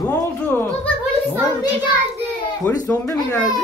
Ne oldu? Baba polis Ne oldu zombi kız? geldi. Polis zombi mi geldi?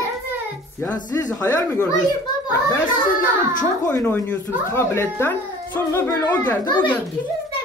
Evet. Ya siz hayal mi gördünüz? Hayır baba, ben hayır. size diyorum çok oyun oynuyorsunuz tabletten. Sonra böyle o geldi bu Baba geldi. ikimiz de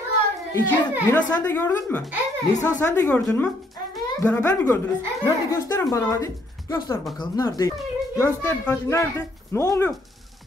gördük. İki, Evet. Mina sen de gördün mü? Evet. Nisan sen de gördün mü? Evet. Beraber mi gördünüz? Nerede gösterin bana hadi. Göster bakalım nerede? Göster hadi nerede? Ne oluyor?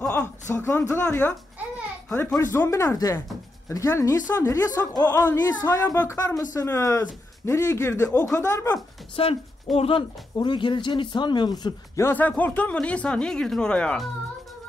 Aa saklandılar ya. Evet. Hani polis zombi nerede? Hadi gel Nisa nereye sak? Aa Nisa'ya bakar mısınız? Nereye girdi? O kadar mı? Sen oradan oraya geleceğini sanmıyor musun? Ya sen korktun mu Nisa? Niye girdin oraya?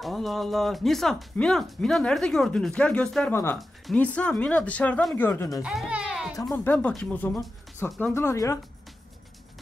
Allah Allah. Nisa, Mina, Mina nerede gördünüz? Gel göster bana. Nisa, Mina dışarıda mı gördünüz? Evet. E, tamam ben bakayım o zaman. Saklandılar ya.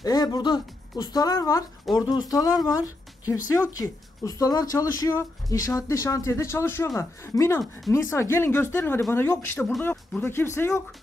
E burada ustalar var. Orada ustalar var. Kimse yok ki. Ustalar çalışıyor. İnşaatlı şantiyede çalışıyorlar. Mina, Nisa gelin gösterin hadi bana. Yok işte burada yok. Burada kimse yok.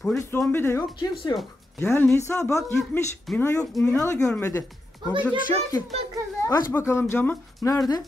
Polis zombi de yok. Kimse yok. Gel Nisa bak gitmiş. Mina yok. Mina da görmedi. Korkacak bir şey yok ki. Bakalım. Aç bakalım camı. Nerede?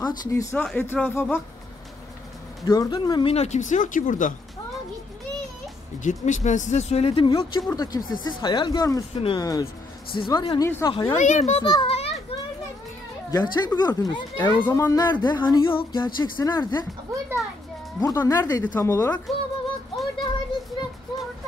Aç Nisa etrafa bak. Gördün mü Mina kimse yok ki burada. Aa gitmiş. Gitmiş ben size söyledim yok ki burada kimse siz hayal görmüşsünüz. Siz var ya Nisa hayal Hayır görmüşsünüz. baba hayal görmedim. Gerçek mi gördünüz? E o zaman nerede? Hani yok gerçekse nerede? Buradaydı. Burada neredeydi tam olarak? Baba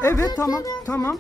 Evet tamam tamam.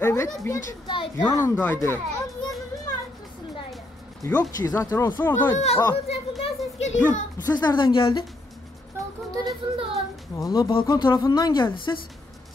Evet vinç yanındaydı. yanındaydı. Evet. Onun yanının arkasındaydı. Yok ki zaten olsa oradaydı. Aa, tarafından ses dur bu ses nereden geldi? Balkon tarafından. Vallahi balkon tarafından geldi ses.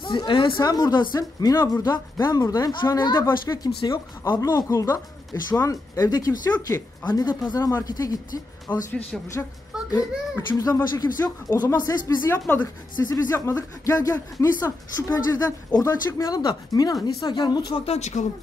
Si- e, sen buradasın, Mina burada, ben buradayım. Şu an evde başka kimse yok. Abla okulda. E, şu an evde kimse yok ki. Anne de pazara markete gitti. Alışveriş yapacak. E, üçümüzden başka kimse yok. O zaman ses bizi yapmadık. Sesi biz yapmadık. Gel gel Nisa şu pencereden oradan çıkmayalım da. Mina Nisa gel mutfaktan çıkalım.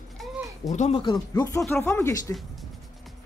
Oradan bakalım. Yoksa o tarafa mı geçti?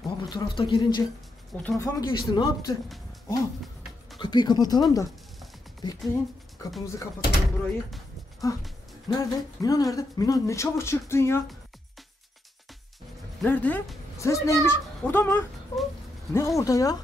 Aa bu tarafta gelince o tarafa mı geçti? Ne yaptı? Aa kapıyı kapatalım da. Bekleyin. Kapımızı kapatalım burayı. Hah. Nerede? Mina nerede? Mina ne çabuk çıktın ya. Nerede? Ses neymiş? Orada mı? Ne orada ya?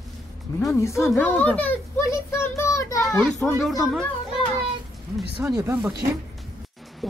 Mina Nisa ne orada? Orada polis zombi orada. Polis zombi orada mı? Evet. Hı, Bir saniye ben bakayım.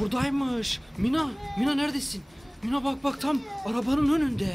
Oradaymış. Mina, Mina neredesin? Mina bak bak tam arabanın önünde.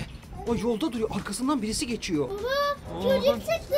O yolda duruyor. Arkasından birisi geçiyor. Baba Aa, çocuk bak. çıktı.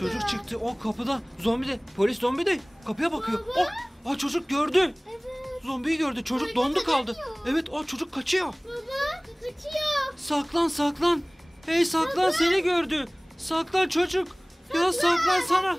Çocuk çıktı. O kapıda. Zombi de. Polis zombi de kapıya bakıyor. Oh, aa, çocuk gördü. Evet. Zombiyi gördü. Çocuk dondu kaldı. Evet o çocuk kaçıyor. Baba kaçıyor. Saklan saklan. Hey saklan seni gördü. Saklan çocuk. Ya saklan sana.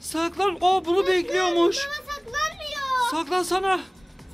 Saklan. O bunu bekliyormuş. Baba saklanmıyor. Saklan sana.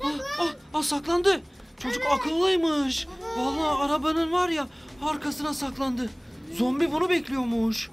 Ah, ah, ah, saklandı. Çocuk akıllıymış. Vallahi arabanın var ya arkasına saklandı. Zombi bunu bekliyormuş.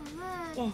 Oh.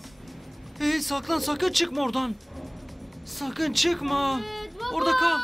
Hey saklan sakın çıkma oradan. Sakın çıkma. Evet, baba. Orada kal.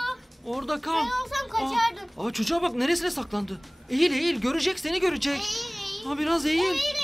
Orada kal. Ben olsam kaçardım. Aa, aa, çocuğa bak neresine saklandı. Eğil eğil görecek seni görecek. Ha biraz eğil. Eğil eğil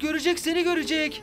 görecek seni görecek.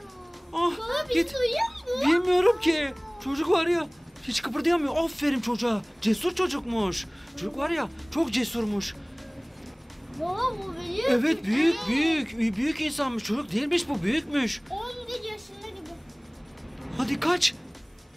Ah Baba git. duyuyor mu? Bilmiyorum ki. Çocuk var ya hiç kıpırdayamıyor. Aferin çocuğa. Cesur çocukmuş. Çocuk var ya çok cesurmuş. Baba bu büyük. Evet büyük büyük büyük insanmış. Çocuk değilmiş bu büyükmüş. 11 yaşında gibi. Hadi kaç.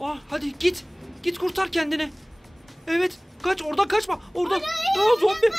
Ah hadi git. Git kurtar kendini. Evet kaç orada kaçma. Orada. Aa, zombi.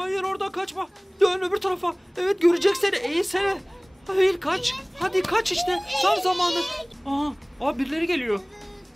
Hayır orada kaçma. Dön öbür tarafa. Evet görecek seni. Eğilsene. Hayır kaç. Hadi kaç işte. Tam zamanı. Aa, aa birileri geliyor.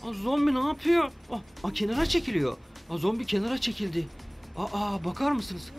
Aa, zombi ne yapıyor? Aa, aa, kenara çekiliyor. Aa, zombi kenara çekildi. Aa bakar mısınız?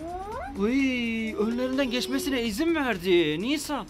Uy, önlerinden geçmesine izin verdi. Nisa.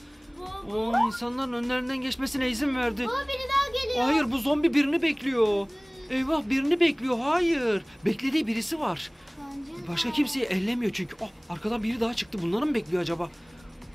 O insanların önlerinden geçmesine izin verdi. Baba biri daha geliyor. Hayır bu zombi birini bekliyor. Eyvah birini bekliyor. Hayır. Beklediği birisi var. Bence. Başka kimseyi ellemiyor çünkü. Oh arkadan biri daha çıktı. Bunları mı bekliyor acaba?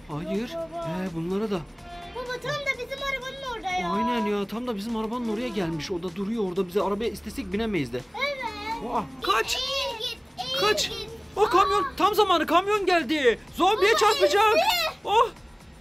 Hayır. Baba. He bunları da. Baba tam da bizim arabanın orada ya. Aynen ya tam da bizim arabanın oraya gelmiş. O da duruyor orada. Bize arabaya istesek binemeyiz de. Evet. Aa, kaç. Eğil git. eğil Kaç. git. O kamyon tam zamanı kamyon geldi. Zombiye çarpacak. Oh.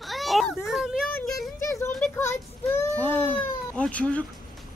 Ay, kamyon gelince zombi kaçtı. Aa, aa çocuk.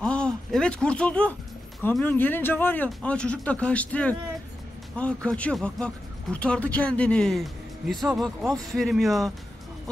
Aa evet kurtuldu. Kamyon gelince var ya. Aa çocuk da kaçtı. Evet. Aa kaçıyor bak bak. Kurtardı kendini. Nisa bak aferin ya.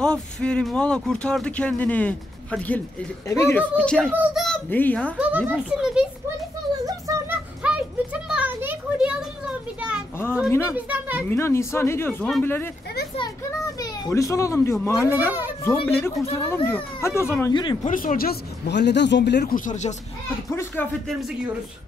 Aferin valla kurtardı kendini. Hadi gelin eve, eve giriyoruz. buldum, İçeri. buldum. Ne ya? Baba ne bak buldun? şimdi biz polis olalım sonra her bütün mahalleyi koruyalım zombiden. Aa Mina, bizden ben- Mina Nisa ne diyor? Zombileri Evet Serkan abi. polis olalım diyor. Mahalleden zombileri kurtaralım diyor. Hadi o zaman yürüyün polis olacağız. Mahalleden zombileri kurtaracağız. Hadi polis kıyafetlerimizi giyiyoruz.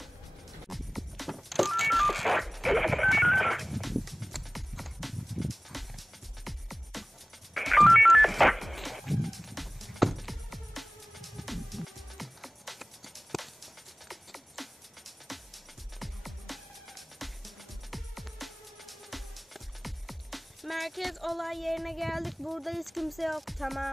Yerine geldik. Buradayız kimse yok. Tamam.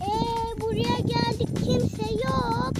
Ee buraya geldik kimse yok.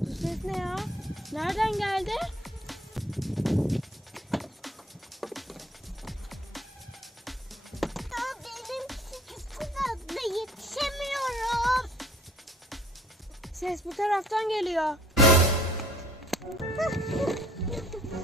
Bu ses ne ya? Nereden geldi? Ya benim küçük hızla yetişemiyorum. Ses bu taraftan geliyor.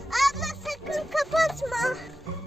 Abla sakın kapatma.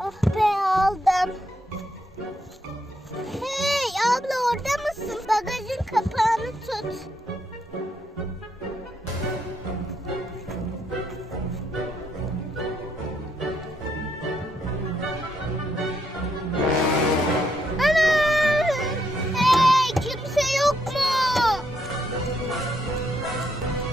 Oh be aldım. Hey abla orada mısın? Bagajın kapağını tut.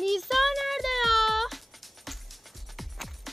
Nisa nerede ya?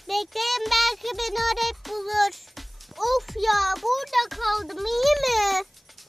Bekleyin belki beni arayıp bulur. Of ya burada kaldım iyi mi?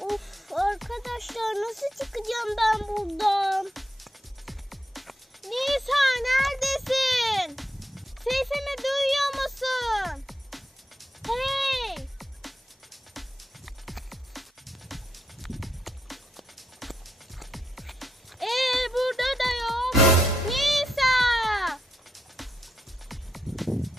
Of arkadaşlar nasıl çıkacağım ben buradan? Nisa neredesin? Sesimi duyuyor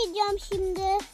Arayacağım şimdi.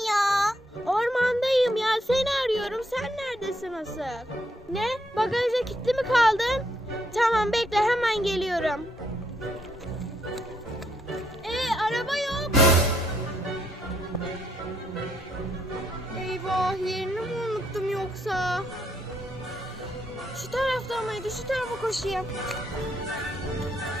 Tarafta mıydı? Şu tarafa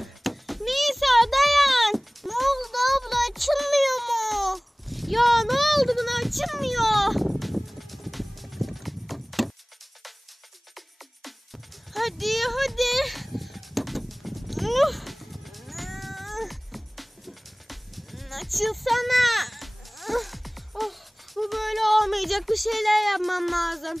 şeyler yapmam lazım.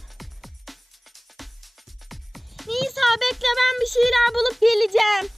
Nisa bekle ben bir şeyler bulup geleceğim.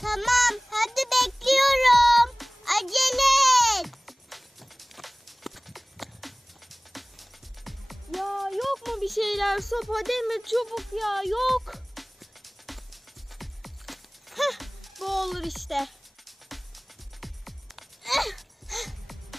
Tamam hadi bekliyorum. Acele et. Ya yok mu bir şeyler? Sopa demir çubuk ya yok. Heh, bu olur işte.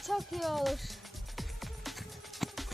Çok iyi olur.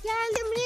Geldim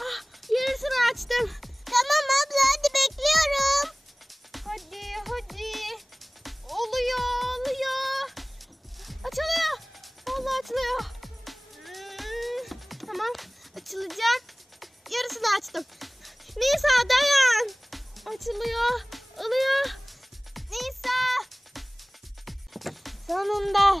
sonunda.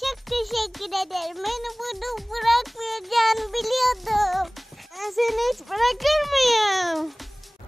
Çok teşekkür ederim. Beni burada bırakmayacağını biliyordum. Ben seni hiç bırakır mıyım?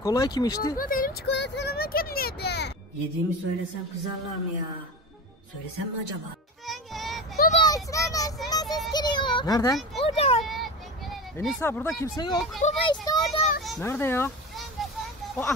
Kolay kim içti? Baba benim çikolatamı kim yedi? Yediğimi söylesem kızarlar mı ya? Söylesem mi acaba? Baba içinden içinden ses geliyor. Nereden? Oradan. E Nisa burada kimse yok. Baba işte orada. Nerede ya? Aa,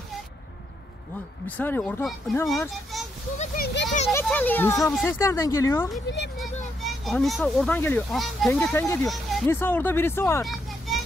Bir saniye orada ne var? Tenge çalıyor. Nisa bu ses nereden geliyor? Ne bileyim baba. Aa, Nisa oradan geliyor. Ah, tenge tenge diyor. Nisa orada birisi var.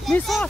Nisa.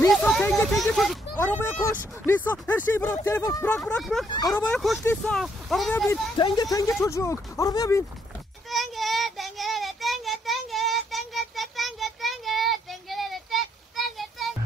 Nisa tenge tenge çocuk. Arabaya koş. Nisa her şeyi bırak. Telefon bırak bırak bırak. Arabaya koş Nisa. Arabaya bin. Tenge tenge çocuk. Arabaya bin.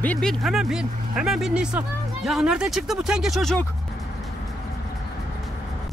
Bin bin hemen bin. Hemen bin Nisa. Ya nereden çıktı bu tenge çocuk?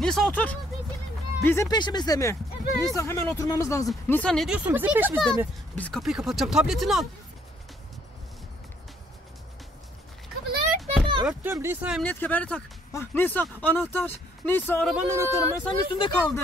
Nisa otur. Bizim peşimizde mi? Nisa hemen oturmamız lazım. Nisa ne diyorsun? Bizim peşimizde mi? Biz kapıyı kapatacağım. Tabletini al. Kapıları ört baba. Örttüm. Nisa emniyet kemeri tak. Ah, Nisa anahtar. Nisa arabanın anahtarı masanın üstünde kaldı.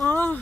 Ah,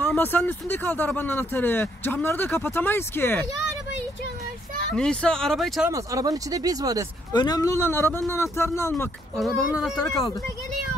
ah, masanın üstünde kaldı arabanın anahtarı. Camları da kapatamayız ki. Ya arabayı çalarsa? Nisa arabayı çalamaz. Arabanın içinde biz varız. Önemli olan arabanın anahtarını almak. Arabanın anahtarı kaldı.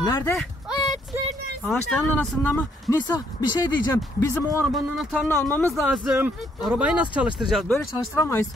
Nerede? O ağaçların. Ağaçların arasında mı? Nisa bir şey diyeceğim. Bizim o arabanın anahtarını almamız lazım. Arabayı nasıl çalıştıracağız? Böyle çalıştıramayız.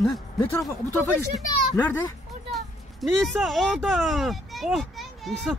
Ne? Ne tarafa? Bu tarafa geçti. Nerede? Orada. Nisa orada. Oh. Nisa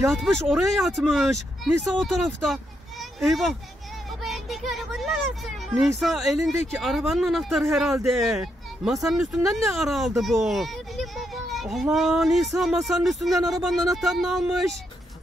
yatmış. oraya yatmış. Nisa o tarafta. Eyvah. Baba elindeki arabanın anahtarı mı? Nisa elindeki arabanın anahtarı herhalde. Masanın üstünden ne ara aldı bu? Allah Nisa masanın üstünden arabanın anahtarını almış.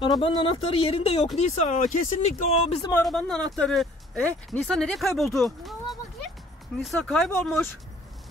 Arabanın anahtarı yerinde yok Nisa. Kesinlikle o bizim arabanın anahtarı. E Nisa nereye kayboldu? Baba bakayım. Nisa kaybolmuş.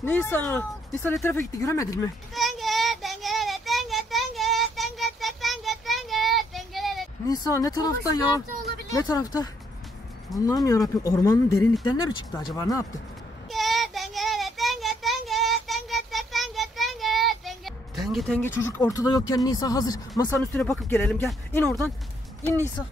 Nisa. Nisa ne tarafa gitti göremedin mi? Nisa ne tarafta ya? Ne tarafta? Allah'ım yarabbim ormanın derinliklerine mi çıktı acaba ne yaptı? Tenge tenge çocuk ortada yokken Nisa hazır. Masanın üstüne bakıp gelelim gel. İn oradan. İn Nisa.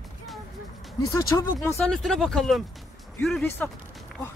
Nisa çabuk masanın üstüne bakalım. Yürü Nisa. Ah.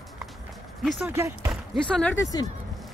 Nisa gel. Nisa neredesin?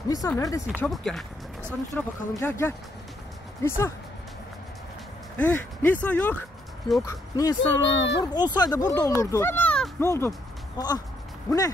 Nisa neredesin? Çabuk gel. Masanın üstüne bakalım gel gel. Nisa. Eh Nisa yok. Yok. Nisa. Burada olsaydı burada olurdu. Ne oldu? Aa bu ne?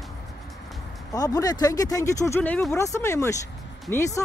Aa bu ne? Tenge tenge çocuğun evi burası mıymış? Nisa.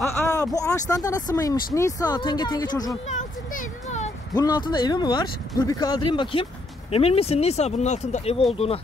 Aa bu ağaçtan da nasıl mıymış? Nisa tenge tenge çocuğun. Bunun altında evi var. Bunun altında evi mi var? Dur bir kaldırayım bakayım. Emin misin Nisa bunun altında evi olduğuna?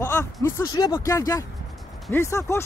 Aa Nisa şuraya bak gel gel. Nisa koş.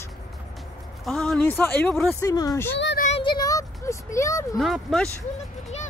Aa Nisa evi burasıymış. Baba bence ne yapmış biliyor musun? Ne yapmış? Bunu buraya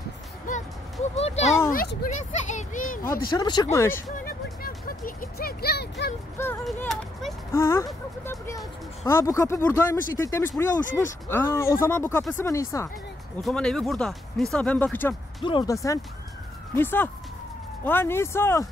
bak bu buradaymış burası evim. Aa dışarı mı çıkmış? Sonra buradan kapıyı iteklerken böyle yapmış. Ha? Bu kapı da buraya açmış. Aa bu kapı buradaymış, iteklemiş buraya uçmuş. Aa o zaman bu kapısı mı Nisa? Evet. O zaman evi burada. Nisa ben bakacağım. Dur orada sen. Nisa. Aa Nisa.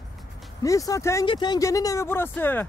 Nisa tenge tengenin evi burası.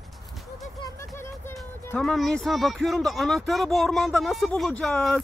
Tamam Nisa bakıyorum da anahtarı bu ormanda nasıl bulacağız?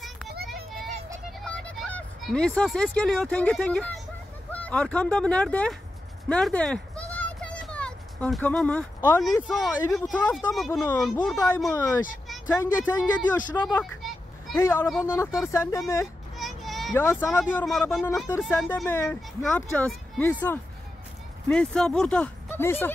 Nisa ses geliyor tenge tenge. Arkamda mı nerede? Nerede? Arkama mı? Aa Nisa evi bu tarafta mı bunun? Buradaymış. Tenge tenge diyor şuna bak. Hey arabanın anahtarı sende mi? Ya sana diyorum arabanın anahtarı sende mi? Ne yapacağız? Nisa. Nisa burada. Nisa.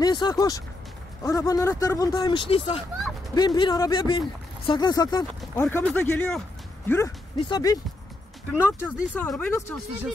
Nisa koş. Arabanın anahtarı bundaymış Nisa. Bin bin arabaya bin. Saklan saklan. Arkamızda geliyor. Yürü Nisa bin. Ne yapacağız Nisa? Arabayı nasıl çalıştıracağız?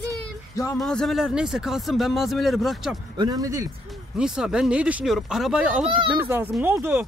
Ya malzemeler neyse kalsın ben malzemeleri bırakacağım. Önemli değil. Nisa ben neyi düşünüyorum? Arabayı alıp gitmemiz lazım. Ne oldu?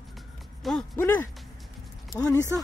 Ah, bu ne? Aa Nisa.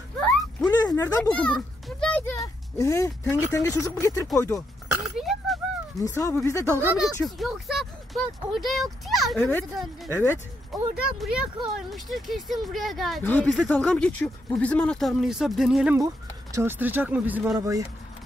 Bu ne? Nereden buldun bunu? Buradaydı. Ee, tenge tenge çocuk mu getirip koydu? Ne bileyim baba. Nisa bu bizde dalga mı geçiyor? Yoksa bak orada yoktu ya Evet. döndü. Evet. Oradan buraya koymuştur kesin buraya geldi. Ya bizle dalga mı geçiyor? Bu bizim anahtar mı Nisa? Bir deneyelim bu. Çalıştıracak mı bizim arabayı?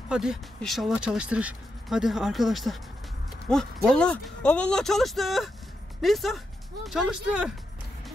Hadi inşallah çalıştırır. Hadi arkadaşlar. Oh vallahi, oh vallahi çalıştı. Nisa çalıştı.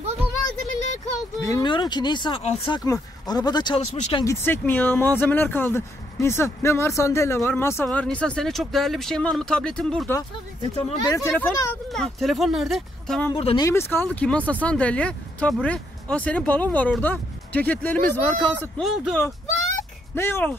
Baba malzemeleri kaldı. Bilmiyorum ki Nisa alsak mı? Arabada çalışmışken gitsek mi ya? Malzemeler kaldı. Nisa ne var? Sandalye var, masa var. Nisa senin çok değerli bir şeyin var mı? Tabletin burada. Tabletim E tamam burada. benim telefon. Ben. Ha, telefon nerede? Tamam burada. Neyimiz kaldı ki? Masa, sandalye, tabure. Aa senin balon var orada. Ceketlerimiz var kalsın. Ne oldu? Bak. Ne o?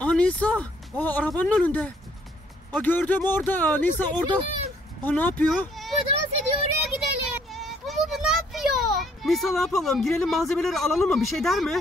Aa Nisa. Aa arabanın önünde. Aa gördüm orada. Nisa orada. Aa ne yapıyor? Bu dans ediyor oraya gidelim. Baba bu ne yapıyor? Nisa ne yapalım? Girelim malzemeleri alalım mı? Bir şey der mi?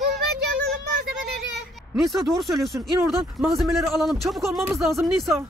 Baba bence alalım malzemeleri. Nisa doğru söylüyorsun. İn oradan malzemeleri alalım. Çabuk olmamız lazım Nisa.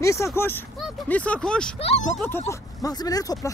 Nisa koş. Nisa koş. Topla topla. Malzemeleri topla.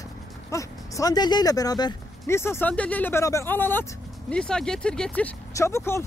Ah, sandalyeyle beraber. Nisa sandalyeyle beraber al al at. Nisa getir getir. Çabuk ol.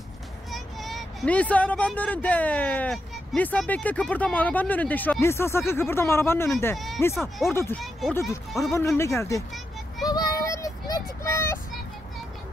Nisa arabanın önünde. Nisa bekle kıpırdama arabanın önünde şu an. Nisa sakın kıpırdama arabanın önünde. Nisa orada dur. Orada dur. Arabanın önüne geldi. Baba arabanın üstüne çıkmış.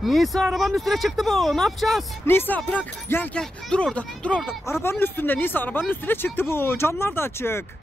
Nisa arabanın üstüne çıktı bu. Ne yapacağız? Nisa bırak. Gel gel. Dur orada. Dur orada. Arabanın üstünde. Nisa arabanın üstüne çıktı bu. Camlar da açık.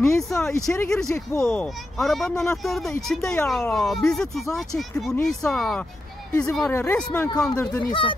Nisa içeri girecek bu. Arabanın anahtarı da içinde ya. Bizi tuzağa çekti bu Nisa. Bizi var ya resmen kandırdı Nisa.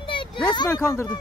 Resmen kandırdı.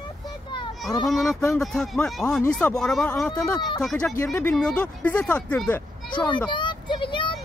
Arabanın anahtarını da takma. Aa Nisa bu arabanın anahtarını takacak yerini bilmiyordu. Bize taktırdı. Şu anda.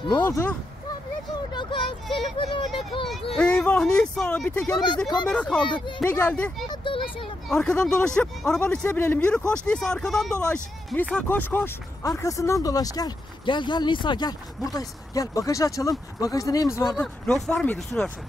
Ne oldu? Tablet orada kaldı, telefon orada kaldı. Eyvah Nisa bir tek elimizde kamera kaldı. Ne geldi? Dolaşalım. Arkadan dolaşıp arabanın içine binelim. Yürü koş Nisa arkadan dolaş. Nisa koş koş. Arkasından dolaş gel. Gel gel Nisa gel. Buradayız. Gel bagajı açalım. Bagajda neyimiz vardı? Lörf var mıydı? Su lörfü.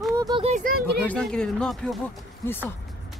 Baba bagajdan girelim. Bagajdan girelim. Ne yapıyor bu? Nisa.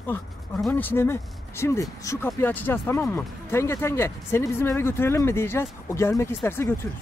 Ah, arabanın içinde mi? Şimdi şu kapıyı açacağız tamam mı? Tenge tenge seni bizim eve götürelim mi diyeceğiz. O gelmek isterse götürürüz.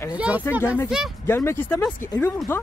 Evet Ya zaten gelmek istemezse? gelmek istemez ki. Evi burada.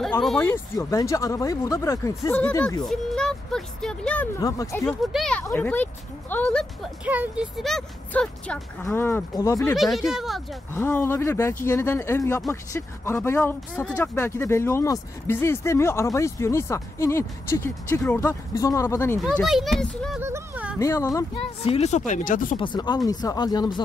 O Evet. arabayı istiyor. Bence arabayı burada bırakın. Siz Baba gidin bak diyor. şimdi ne yapmak istiyor biliyor musun? Ne yapmak istiyor? Evi burada ya Evet. arabayı alıp kendisine satacak. Ha olabilir Sonra belki. ev alacak. Ha olabilir belki yeniden ev yapmak için arabayı alıp satacak belki de belli olmaz. Bizi istemiyor arabayı istiyor Nisa. İn in çekil çekil oradan biz onu arabadan indireceğiz. Baba ineriz şunu alalım mı? Neyi alalım? Sihirli sopayı mı? Cadı sopasını al Nisa al yanımıza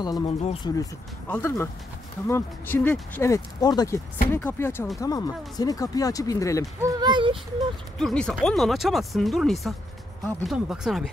alalım onu doğru söylüyorsun. Aldın mı? Tamam. Şimdi evet oradaki senin kapıyı açalım tamam mı? Senin kapıyı açıp indirelim. Baba ben şunu Dur Nisa ondan açamazsın. Dur Nisa. Ha burada mı? Baksana abi.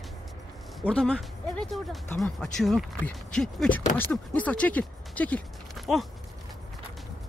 Orada mı? Evet orada. Tamam açıyorum. 1, 2, 3 açtım. Nisa çekil. Çekil. Oh.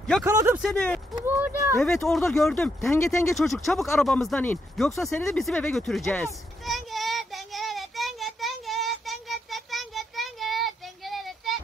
Yakaladım seni. Baba orada. Evet orada gördüm. Tenge tenge çocuk çabuk arabamızdan in. Yoksa seni de bizim eve götüreceğiz.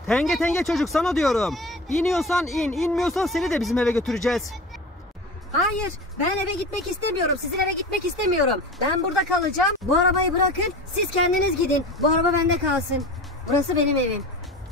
Tenge tenge çocuk sana diyorum. İniyorsan in, inmiyorsan seni de bizim eve götüreceğiz. Hayır ben eve gitmek istemiyorum. Sizin eve gitmek istemiyorum. Ben burada kalacağım. Bu arabayı bırakın. Siz kendiniz gidin. Bu araba bende kalsın. Burası benim evim.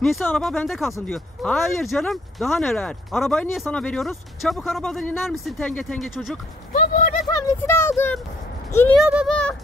Nisa araba bende kalsın diyor. Hayır canım daha neler. Arabayı niye sana veriyoruz? Çabuk arabadan iner misin tenge tenge çocuk? Baba orada tabletini aldım. İniyor baba.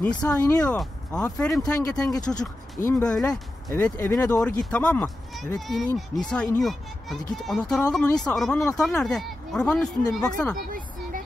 Nisa iniyor. Aferin tenge tenge çocuk. İn böyle. Evet evine doğru git tamam mı? Evet in in. Nisa iniyor. Hadi git anahtar aldın mı Nisa? Arabanın anahtarı nerede? Arabanın üstünde mi? Baksana. Baba üstünde.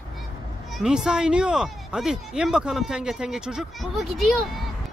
Nisa iniyor. Hadi in bakalım tenge tenge çocuk. Baba gidiyor.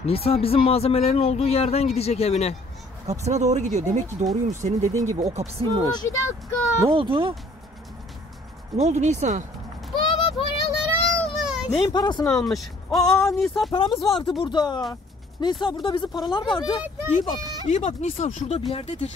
Nisa bizim malzemelerin olduğu yerden gidecek evine. Kapısına doğru gidiyor. Demek ki doğruymuş. Senin dediğin gibi o Baba kapısıymış. bir dakika. Ne oldu? Ne oldu Nisa? Baba paraları almış. Neyin parasını almış? Aa Nisa paramız vardı burada. Nisa burada bizim paralar vardı. İyi bak, iyi bak Nisa şurada bir yerdedir.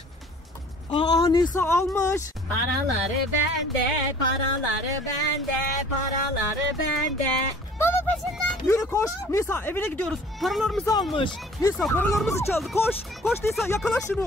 Aa Nisa almış. Paraları bende, paraları bende, paraları bende. Baba peşinden. Yürü koş. Nisa evine gidiyoruz. Paralarımızı almış. Nisa paralarımızı çaldı. Koş. Koş Nisa yakala şunu.